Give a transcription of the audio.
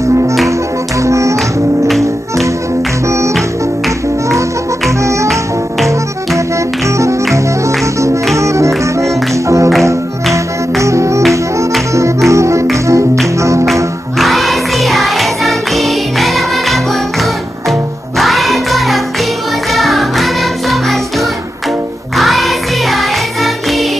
Música